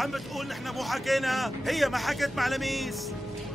عم بتقول نحن مو حكينا هي ما حكت مع لميس.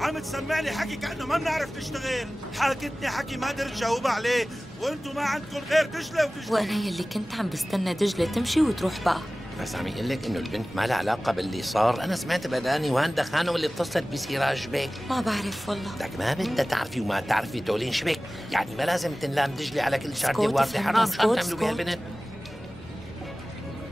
عم تسمعني حكي كأنه ما بنعرف نشتغل حكتني حكي ما قدرت جاوب عليه. وأنتم ما عندكم غير دجلة ودجلة وأنا يلي كنت عم بستنى دجلة تمشي وتروح بقى. بس عم يقول لك إنه البنت ما لها علاقة باللي صار. أنا سمعت بداني وهان خانم اللي اتصلت بسراج بيك ما بعرف والله. لك ما بدها تعرفي وما تعرفي تولين شبك يعني ما لازم تنلام دجلة على كل واردة افهم. حرام. شو عم تعملوا بها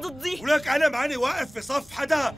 ضدي؟ ولك أنا ماني واقف في صف حدا.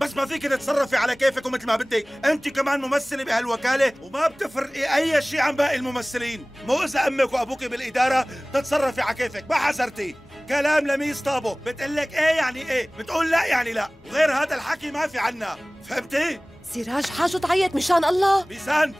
بس ما فيك تتصرفي على كيفك ومثل ما بدك. أنت كمان ممثلة بهالوكالة وما بتفرقي أي شيء عن باقي الممثلين. مو إذا أمك وأبوك بالإدارة تتصرفي على كيفك. ما حذرتي. كلام لميس طابو بتقلك إيه يعني إيه؟ بتقول لا يعني لا. وغير هذا الحكي ما في عنا. فهمتي؟ سراج حاجة تعيط مشان الله. ميسان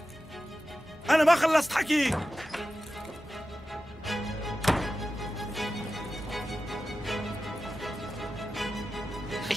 أنا ما خلصت حكي.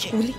قولي.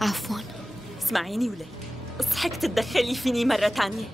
عفوا. اسمعيني ولي اصحك تتدخلي فيني مرة تانية.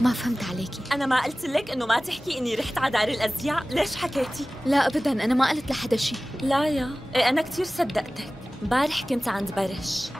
ما فهمت عليكي. أنا ما قلت لك إنه ما تحكي إني رحت على دار الأزياء، ليش حكيتي؟ لا أبدا أنا ما قلت لحدا شيء. لا يا إيه أنا كتير صدقتك. امبارح كنت عند برش.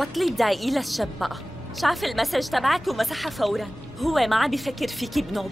بطلي تضايقيه للشب بقى. شاف المسج تبعك ومسحها فورا. هو ما عم بيفكر فيكي بنوب.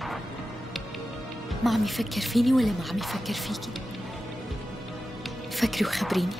ما عم يفكر فيني ولا ما عم يفكر فيكي فكري وخبريني.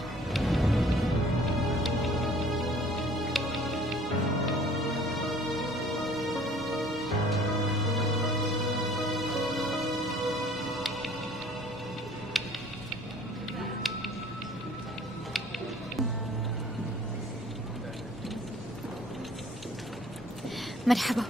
مرحبا.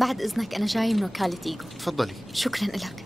بعد إذنك أنا جاي من وكالة إيجو تفضلي. شكرا لك.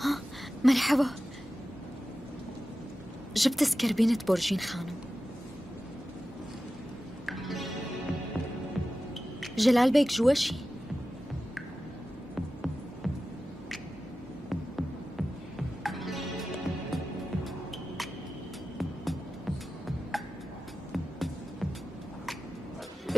ها مرحبا. جبت سكربينة بورجين خانم. جلال بيك جوا شي؟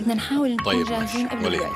بدنا نحاول نكون طيب جاهزين قبل الوقت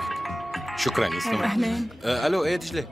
شكرا يسلم اهلين آه ألو إيه دجله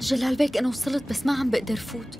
جلال بيك أنا وصلت بس ما عم بقدر فوت.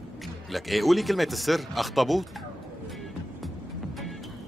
لك إيه؟ قولي كلمة السر. أخطبوط؟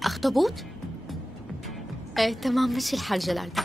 أخطبوط؟ إيه تمام مشي الحال جلال بيك.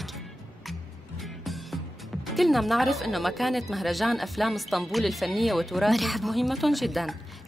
كلنا بنعرف إنه مكانة مهرجان أفلام اسطنبول الفنية وتراثها مرحبا. مهمة جدا.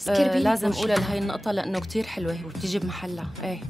آه لازم خانم. لهي النقطة لأنه كتير حلوة وبتيجي بمحلها. إيه.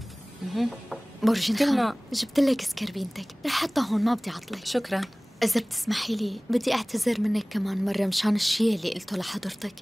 كلنا- خانم جبت لك سكربينتك رح حطها هون ما بدي اعطلك شكرا. إذا بتسمحي لي بدي أعتذر منك كمان مرة مشان الشيء اللي قلته لحضرتك.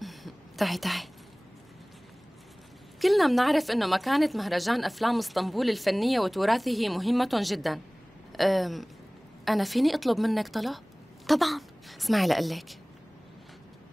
تعي تعي. كلنا بنعرف إنه مكانة مهرجان أفلام اسطنبول الفنية وتراثه مهمة جدا. أم، أنا فيني أطلب منك طلب؟ طبعا. اسمعي لقلك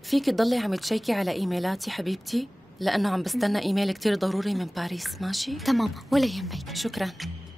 فيك تضلي عم تشيكي على إيميلاتي حبيبتي؟ لأنه عم بستنى إيميل كتير ضروري من باريس ماشي؟ تمام ولا يهمك. شكرا.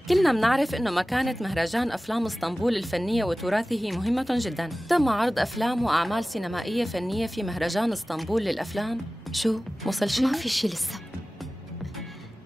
كلنا بنعرف إنه مكانة مهرجان أفلام اسطنبول الفنية وتراثه مهمة جدا. تم عرض أفلام وأعمال سينمائية فنية في مهرجان اسطنبول للأفلام. شو؟ وصل شيء؟ ما في شيء لسه.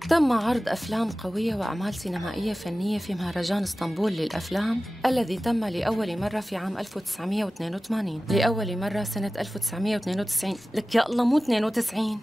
تم عرض أفلام قوية وأعمال سينمائية فنية في مهرجان اسطنبول للأفلام الذي تم لأول مرة في عام 1982 لأول مرة سنة 1992 لك يا الله مو 92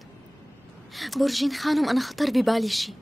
برجين خانم أنا خطر ببالي شيء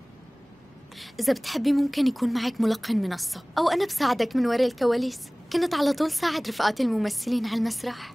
إذا بتحبي ممكن يكون معك ملقن منصة أو أنا بساعدك من وراء الكواليس. كنت على طول ساعد رفقاتي الممثلين على المسرح.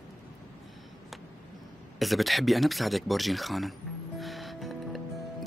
إذا بتحبي أنا بساعدك بورجين خانم.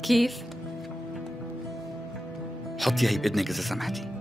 كيف؟ حطي هي بإذنك إذا سمحتي.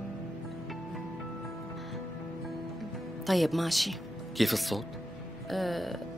طيب ماشي. كيف الصوت؟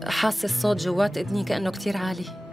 حاسة الصوت جوات إذني كأنه كتير عالي.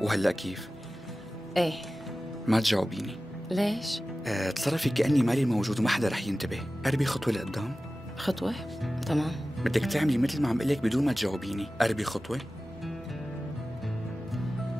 وهلأ كيف؟ إيه. ما تجاوبيني. ليش؟ أه تصرفي كأني مالي موجود وما حدا رح ينتبه. قربي خطوة لقدام. خطوة؟ تمام. بدك تعملي مثل ما عم قلك بدون ما تجاوبيني. قربي خطوة.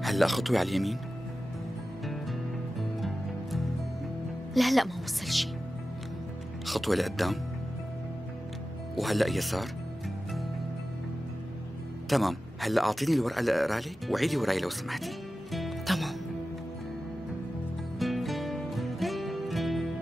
هلأ خطوة على اليمين. لا لا ما وصل شيء خطوة لقدام. وهلأ يسار. تمام. هلا أعطيني الورقة لاقرا لك وعيدي وراي لو سمحتي. تمام.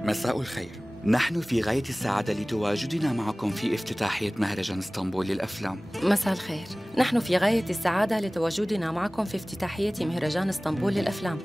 مساء الخير. نحن في غاية السعادة لتواجدنا معكم في افتتاحية مهرجان إسطنبول للأفلام. مساء الخير. نحن في غاية السعادة لتواجدنا معكم في افتتاحية مهرجان إسطنبول للأفلام.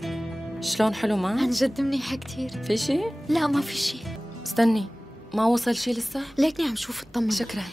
شلون حلو عن ما؟ جد منيحة كتير. في شيء؟ لا ما في شيء استني ما وصل شيء لسه؟ ليكني عم شوف اطمن شكرا.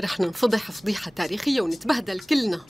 رح ننفضح فضيحة تاريخية ونتبهدل كلنا.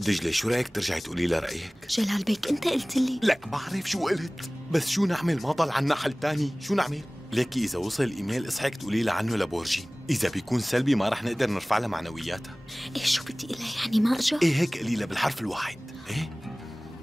دجلة شو رأيك ترجعي تقولي لها رأيك؟ جلال بيك انت قلت لي. لك بعرف شو قلت بس شو نعمل؟ ما ضل عنا حل تاني شو نعمل؟ ليكي إذا وصل الإيميل اصحك تقولي لها عنه لبورجين إذا بيكون سلبي ما رح نقدر نرفع لها معنوياتها. إيه شو بدي لها يعني؟ ما اجا إيه هيك قليلة بالحرف الواحد. إيه؟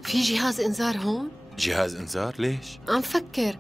في جهاز إنذار هون؟ جهاز إنذار؟ ليش؟ عم فكر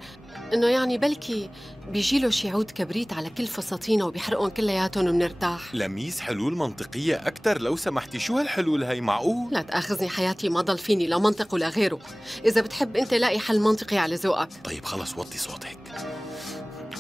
إنه يعني بلكي بيجي له شي عود كبريت على كل فساتينه وبيحرقهم كلياتهم وبنرتاح لميس حلول منطقية أكتر. لو سمحتي شو هالحلول هي؟ معقول؟ لا تآخذني حياتي ما ضل فيني لا منطق ولا غيره. إذا بتحب أنت لاقي حل منطقي على ذوقك. طيب خلص وطي صوتك.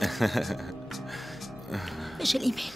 اجا الإيميل؟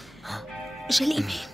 اجا الإيميل؟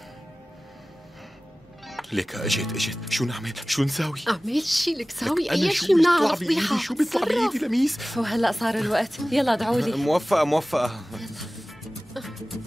لك اجت اجت شو نعمل؟ شو نساوي؟ أعمل شي لك ساوي. لك شو شي فضيحة بإيدي؟ شو بيطلع. بإيدي لميس؟ وهلا صار الوقت. يلا ادعوا لي. موفقة موفقة.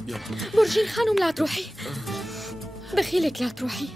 يلا. برجين خانم لا تروحي. دخيلك لا تروحي.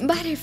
بعرف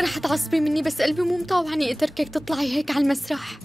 رح تعصبي مني بس قلبي مو مطاوعني اتركك تطلعي هيك على المسرح.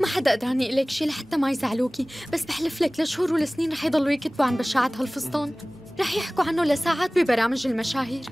ما حدا قدران يقلك شي لحتى ما يزعلوكي. بس بحلف لك لشهور ولسنين رح يضلوا يكتبوا عن بشاعة هالفستان. رح يحكوا عنه لساعات ببرامج المشاهير.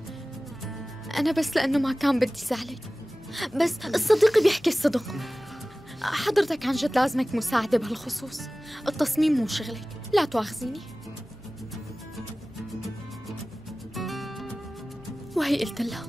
أنا بس لأنه ما كان بدي زعلك. بس الصديق بيحكي الصدق. حضرتك عن جد لازمك مساعدة بهالخصوص. التصميم مو شغلك. لا تواخذيني. وهي قلت لها.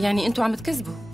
يعني أنتوا عم تكذبوا؟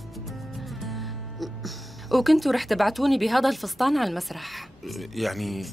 وكنتوا رح تبعتوني بهذا الفستان على المسرح. يعني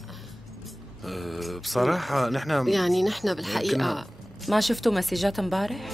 أه، بصراحة نحن يعني نحن بالحقيقة كنا- ما شفتوا مسجات امبارح؟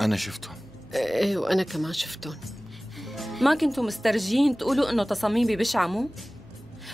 أنا شفتهم. إيه وأنا كمان شفتهم. ما كنتوا مسترجين تقولوا إنه تصاميمي بشعة مو؟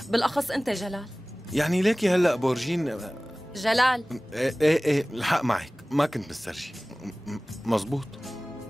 بالأخص أنت جلال. يعني ليكي هلأ بورجين أه، جلال. إيه إيه إيه الحق معك. ما كنت مسترجي. مزبوط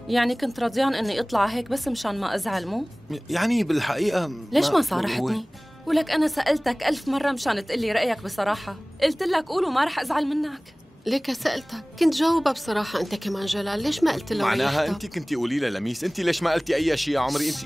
يعني كنت رضيان إني أطلع هيك بس مشان ما ازعل مو؟ يعني بالحقيقة ليش ما صارحتني؟ ولك أنا سألتك ألف مرة مشان تقلي رأيك بصراحة. قلت لك قول وما رح أزعل منك. ليك سألتك. كنت جاوبها بصراحة أنت كمان جلال. ليش ما قلت له معناها؟ انت كنتي قولي لها لميس. انت ليش ما قلتي أي شيء يا عمري؟ انت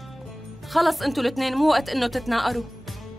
خلص أنتوا الاثنين مو وقت انه تتناقروا.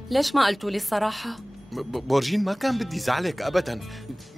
ليش ما قلتوا لي ب- بورجين ما كان بدي زعلك ابدا.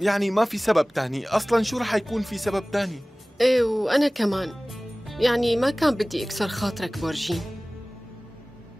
يعني ما في سبب تاني. أصلا شو رح يكون في سبب تاني؟ إيه وأنا كمان. يعني ما كان بدي أكسر خاطرك بورجين.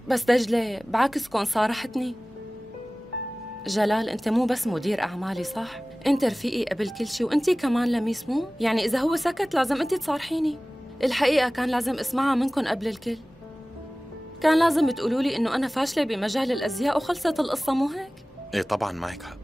بس دجلة بعكسكم صارحتني. جلال أنت مو بس مدير أعمالي صح؟ أنت رفيقي قبل كل شيء وأنت كمان لميس مو؟ يعني إذا هو سكت لازم أنت تصارحيني. الحقيقة كان لازم أسمعها منكم قبل الكل. كان لازم تقولوا لي إنه أنا فاشلة بمجال الأزياء وخلصت القصة مو هيك؟ إيه طبعا معك حق.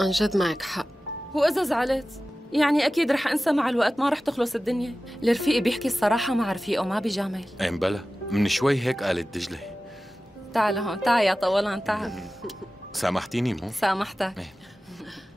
عن جد معك حق. وإذا زعلت؟ يعني أكيد رح أنسى مع الوقت ما رح تخلص الدنيا. الرفيق بيحكي الصراحة مع رفيقه ما بيجامل إيه بلا. من شوي هيك قالت دجلة. تعال هون تعال يا طولان تعال. سامحتيني مو؟ سامحتك. إيه.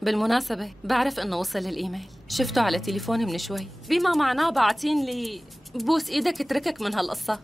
بالمناسبة بعرف إنه وصل الإيميل. شفته على تليفوني من شوي. بما معناه بعتين لي بوس إيدك اتركك من هالقصة.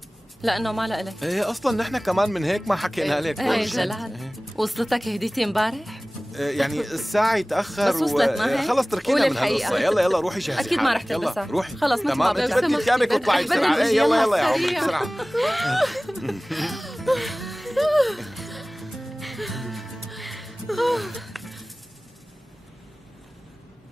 لأنه ما لإلك إيه أصلا نحن كمان من هيك ما حكينا لك إيه بورجين. جلال وصلتك هديتي امبارح؟ إيه يعني الساعة يتأخر بس وصلت، ما هيك؟ خلص تركينا من. هالقصة يلا يلا روحي جهزي أكيد ما. رح يلا تلبسها. روحي خلص مثل ما بلبسها. بدي ثيابك واطلعي بسرعة إيه، يلا يلا يا عمري. بسرعة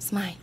اسمعي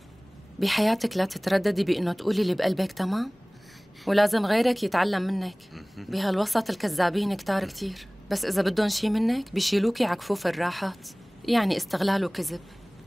بحياتك لا تترددي بإنه تقولي اللي بقلبك تمام ولازم غيرك يتعلم منك. بهالوسط الكذابين كتار كتير. بس إذا بدهم شي منك بيشيلوكي على كفوف الراحات. يعني استغلال وكذب.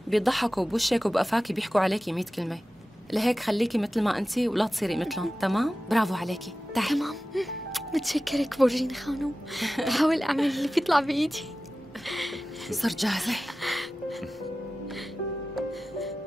بيضحكوا بوشك وبقفاكي بيحكوا عليكي مية كلمة. لهيك خليكي مثل ما أنتي ولا تصيري مثلهم. تمام؟ برافو عليكي. تعي تمام. متشكرك بورجين خانم. بحاول أعمل اللي بيطلع بإيدي. صرت جاهزة.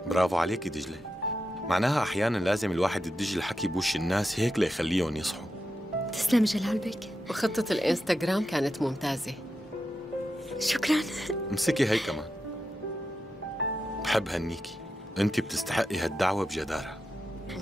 برافو عليك دجلة. معناها أحيانا لازم الواحد يدج الحكي بوش الناس هيك ليخليهم يصحوا. تسلم جلال بك وخطة الإنستغرام كانت ممتازة. شكرا. امسكي هي كمان. بحب هنيكي. أنت بتستحقي هالدعوة بجدارة.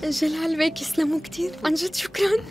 جلال بك يسلموا كثير عن جد شكرا.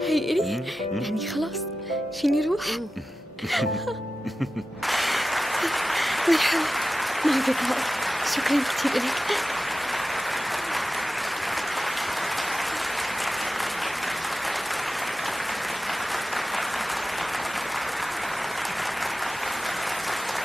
هي إلي؟ يعني خلاص فيني روح؟ مرحبا ما بقى. شكرا كثير لك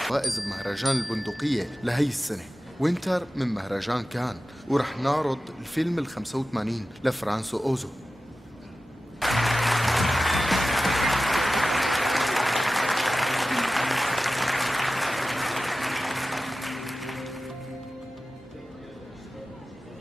فائز بمهرجان البندقية لهي السنة. وينتر من مهرجان كان ورح نعرض الفيلم ال 85 لفرانسو أوزو.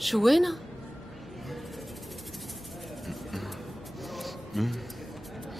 شو وينها؟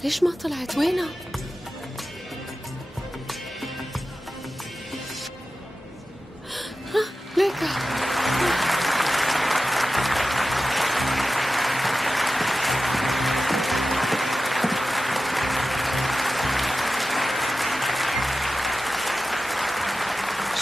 ليش ما طلعت وينها؟ ها، ليكا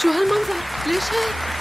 شو هالمنظر؟ ليش هيك؟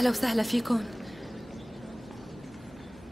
أهلا وسهلا فيكم.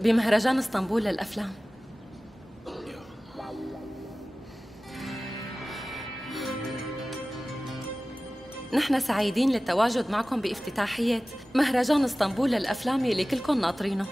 بمهرجان اسطنبول للأفلام. نحن سعيدين للتواجد معكم بافتتاحية مهرجان اسطنبول للأفلام اللي كلكم ناطرينه.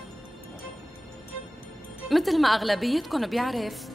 مثل ما أغلبيتكم بيعرف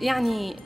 يعني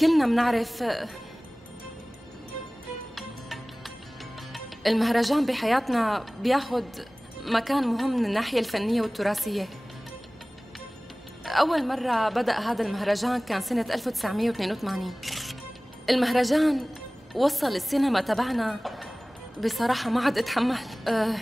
كلنا منعرف المهرجان بحياتنا بياخد مكان مهم من الناحية الفنية والتراثية. أول مرة بدأ هذا المهرجان كان سنة 1982 المهرجان وصل السينما تبعنا بصراحة ما عاد أتحمل. أه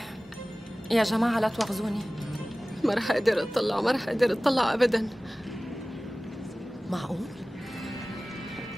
يا جماعة لا تواخذوني. ما رح أقدر اطلع ما رح أقدر اطلع ابدا. معقول؟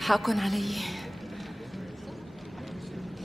حقكن علي.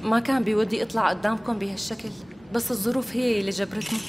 ما كان بودي اطلع قدامكم بهالشكل بس الظروف هي اللي جبرتني.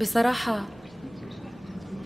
بصراحة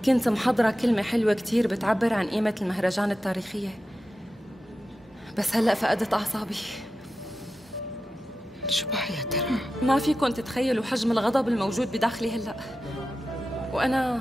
كنت محضرة كلمة حلوة كتير بتعبر عن قيمة المهرجان التاريخية. بس هلأ فقدت أعصابي. شو بقى يا ترى؟ ما فيكم تتخيلوا حجم الغضب الموجود بداخلي هلأ. وأنا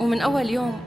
ومن أول يوم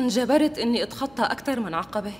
انجبرت إني أتخطى أكثر من عقبة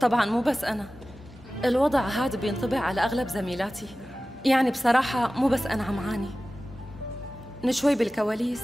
طبعا مو بس أنا. الوضع هذا بينطبق على أغلب زميلاتي. يعني بصراحة مو بس أنا عم عاني. من شوي بالكواليس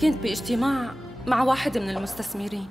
كنت باجتماع مع واحد من المستثمرين.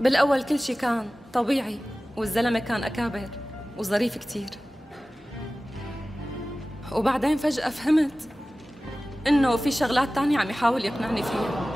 بالأول كل شي كان طبيعي والزلمة كان أكابر وظريف كتير. وبعدين فجأة فهمت إنه في شغلات تانية عم يحاول يقنعني فيها.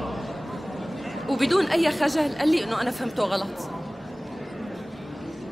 وبدون أي خجل قال لي إنه أنا فهمته غلط.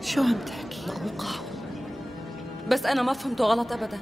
شو عم تحكي؟ بس أنا ما فهمته غلط أبدا.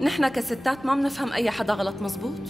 نحن كستات ما بنفهم أي حدا غلط مزبوط؟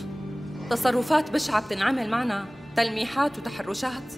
تصرفات بشعة بتنعمل معنا تلميحات وتحرشات.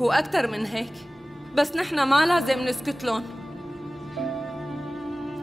هو أكتر من هيك. بس نحن ما لازم نسكت لهم.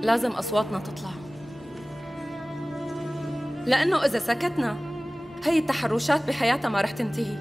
لازم أصواتنا تطلع. لأنه إذا سكتنا هي التحرشات بحياتها ما رح تنتهي.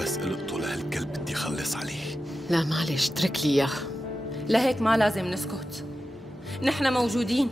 بس قلقته لهالكلب بدي خلص عليه. لا معلش اترك لي إياه. لهيك ما لازم نسكت. نحن موجودين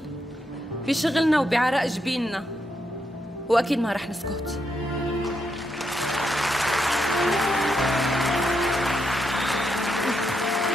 بشغلنا وبعرق جبيننا. وأكيد ما رح نسكت.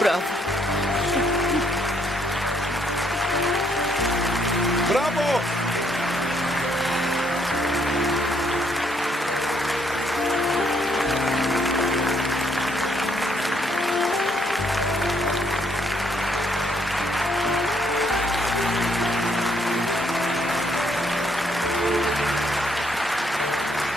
برافو.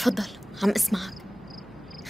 تفضل عم اسمعك.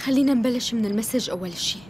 خلينا نبلش من المسج أول شيء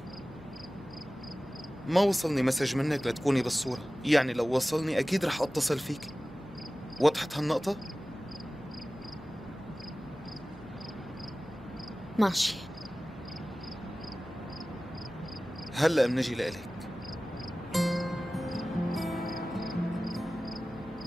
ما وصلني مسج منك لتكوني بالصورة. يعني لو وصلني أكيد رح أتصل فيك. وضحت هالنقطة؟ ماشي. هلأ منجي لإلك.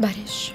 برش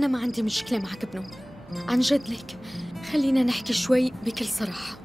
أنا ما عندي مشكلة معك بنو عن جد ليك. خلينا نحكي شوي بكل صراحة.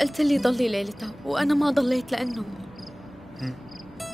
قلت لي ضلي ليلتها وأنا ما ضليت لأنه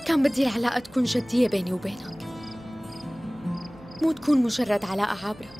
كان بدي العلاقة تكون جدية بيني وبينك. مو تكون مجرد علاقة عابرة.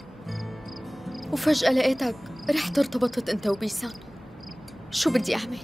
وفجأة لقيتك رحت ارتبطت أنت وبيسان. شو بدي أعمل؟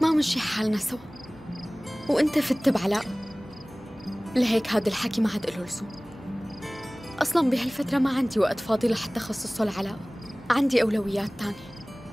ما مشي حالنا سوا. وأنت فت بعلاقة. لهيك هذا الحكي ما عاد له لزوم. أصلا بهالفترة ما عندي وقت فاضي لحتى خصصه العلاقة عندي أولويات تانية.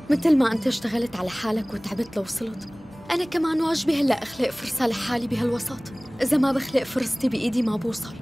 مثل ما أنت اشتغلت على حالك وتعبت لوصلت أنا كمان واجبي هلأ أخلق فرصة لحالي بهالوسط إذا ما بخلق فرصتي بإيدي ما بوصل.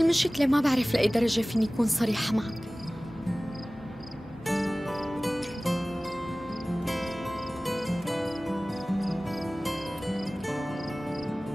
المشكلة ما بعرف لأي درجة فيني أكون صريحة معك.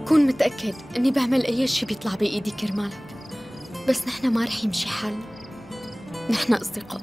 كون متأكد إني بعمل أي شي بيطلع بإيدي كرمالك. بس نحن ما رح يمشي حالنا نحن أصدقاء.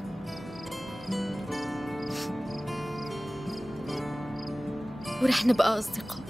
ورح نبقى أصدقاء.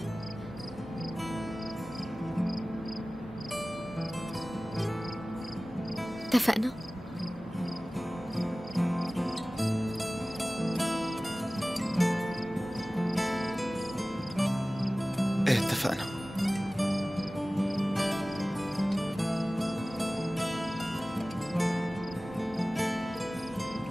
اتفقنا؟ إيه اتفقنا.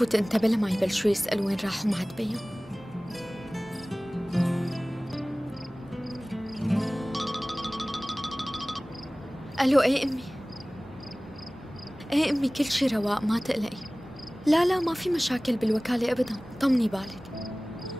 فوت انت بلا ما يبلشوا يسألوا وين راحوا مع دبيهم ألو إيه أمي؟ إيه أمي كل شي رواق ما تقلقي. لا لا ما في مشاكل بالوكالة ابدا. طمني بالك.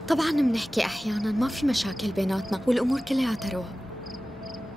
طبعا بنحكي أحيانا ما في مشاكل بيناتنا والأمور كلياتها رواق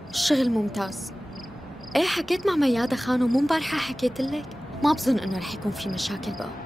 الشغل ممتاز. إيه حكيت مع ميادة خانو مو مبارحة حكيت لك. ما بظن إنه رح يكون في مشاكل بقى.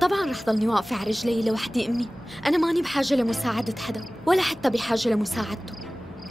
طبعا رح ضلني واقفة على رجلي لوحدي أمي. أنا ماني بحاجة لمساعدة حدا ولا حتى بحاجة لمساعدته.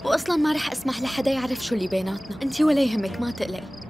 واصلا ما رح أسمح لحدا يعرف شو اللي بيناتنا. انت ولا يهمك ما تقلقي.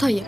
طيب.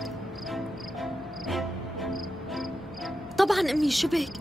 طبعا أمي شو بك؟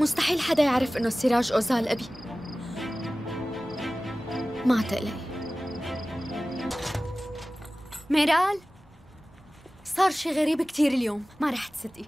مستحيل حدا يعرف إنه السراج أوزال أبي. ما تقلقي. ميرال صار شي غريب كتير اليوم. ما رح تصدقي.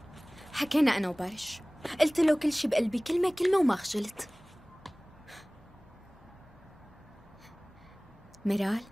حكينا أنا وبارش. قلت له كل شي بقلبي كلمة كلمة وما خجلت. ميرال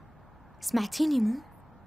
سمعتيني مو؟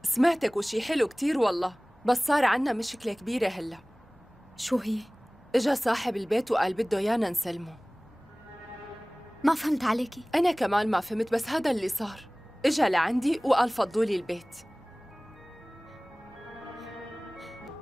سمعتك وشي حلو كتير والله بس صار عنا مشكلة كبيرة هلا. شو هي؟ إجا صاحب البيت وقال بده يانا نسلمه. ما فهمت عليكي. أنا كمان ما فهمت بس هذا اللي صار. إجا لعندي وقال فضولي البيت.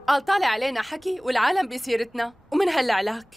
قال طالع علينا حكي والعالم بسيرتنا ومن هالعلاك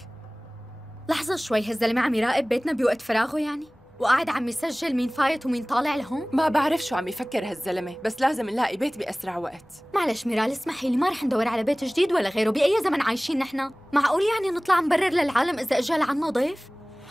لحظة شوي هالزلمة عم يراقب بيتنا بوقت فراغه يعني؟ وقاعد عم يسجل مين فايت ومين طالع لهون؟ ما بعرف شو عم يفكر هالزلمة بس لازم نلاقي بيت بأسرع وقت. معلش ميرال اسمحي لي ما رح ندور على بيت جديد ولا غيره بأي زمن عايشين نحن؟ معقول يعني نطلع نبرر للعالم إذا إجا لعنا ضيف؟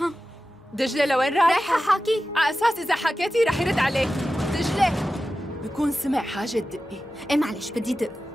ها؟ دجلة لوين رايحة؟ رايحة حاكي؟ على أساس إذا حكيتي رح يرد عليك. دجلة. بكون سمع حاجة تدقي. إيه معلش بدي دق.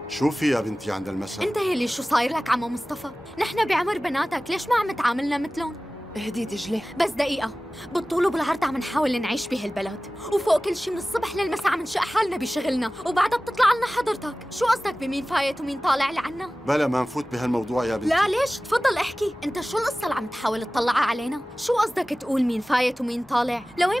شوفي يا بنتي عند المساء انت يلي شو صاير لك عمو مصطفى؟ نحن بعمر بناتك ليش ما عم تعاملنا مثلهم؟ اهدي دجلة بس دقيقة بالطول وبالعرض عم نحاول نعيش بهالبلد وفوق كل شي من الصبح للمساء عم نشق حالنا بشغلنا وبعدها بتطلع لنا حضرتك شو قصدك بمين فايت ومين طالع لعنا؟ بلا ما نفوت بهالموضوع يا بنتي لا ليش تفضل احكي انت شو القصة اللي عم تحاول تطلعها علينا؟ شو قصدك تقول مين فايت ومين طالع؟ لوين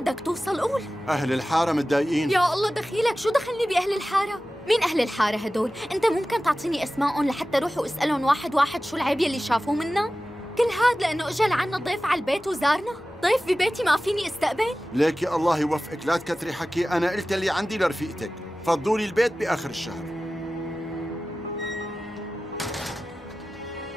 بدك توصل قول أهل الحارة متضايقين يا الله دخيلك شو دخلني بأهل الحارة؟ مين أهل الحارة هدول؟ أنت ممكن تعطيني أسمائهم لحتى روح واسألهم واحد واحد شو العيب يلي شافوه منا؟ كل هاد لأنه إجا لعنا ضيف على البيت وزارنا؟ ضيف ببيتي ما فيني أستقبل؟ ليكي الله يوفقك لا تكتري حكي أنا قلت اللي عندي لرفيقتك فضولي البيت بآخر الشهر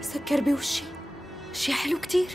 سكر بوشي شي حلو كتير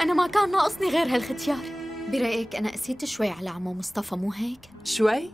أنا ما كان ناقصني غير هالختيار برأيك أنا قسيت شوي على عمو مصطفى مو هيك؟ شوي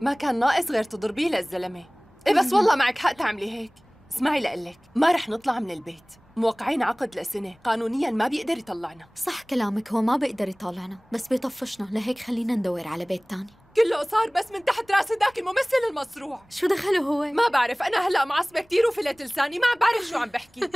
ما كان ناقص غير تضربيه للزلمة. إيه بس والله معك حق تعملي هيك. اسمعي لقلك ما رح نطلع من البيت. موقعين عقد لسنة قانونيا ما بيقدر يطلعنا. صح كلامك هو ما بيقدر يطالعنا بس بيطفشنا. لهيك خلينا ندور على بيت تاني. كله صار بس من تحت راس ذاك الممثل المصروع. شو دخله هو؟ ما بعرف. أنا هلأ معصبة كثير وفلت لساني. ما عم بعرف شو عم بحكي.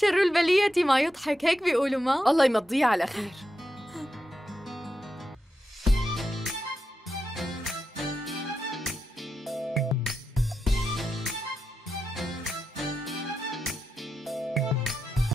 شر البلية ما يضحك. هيك بيقولوا ما؟ الله يمضيها على خير.